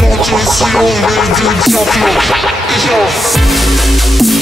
Don't you see all the good stuff? Yeah.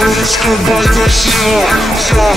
Колечко багажира Я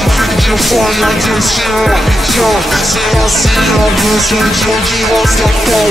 Япония дезира Я С Россия Близкий джоги Ростопова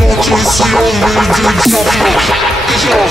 Йоки Сион Выйди Джапа Я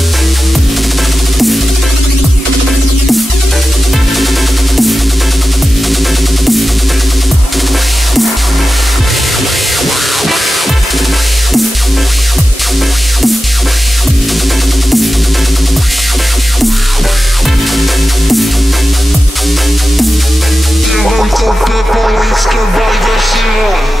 Wojska Bajda Szymon